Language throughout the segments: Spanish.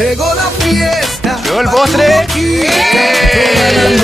Llegó la fiesta. Llegó el postre. ¡Eh!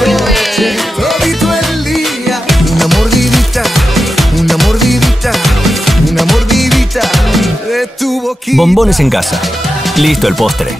Todito el día. Una mordidita, una mordidita, una mordidita de tu boquita. Bombones en casa. Listo el postre.